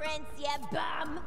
Prince, you bum!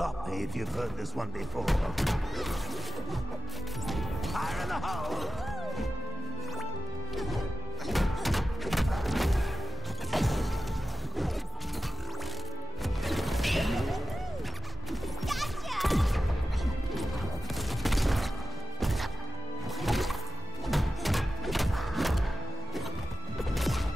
Stop me if you've heard this one before. Fire in the hole!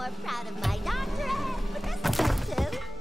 more proud of my doctorate, but that's good too.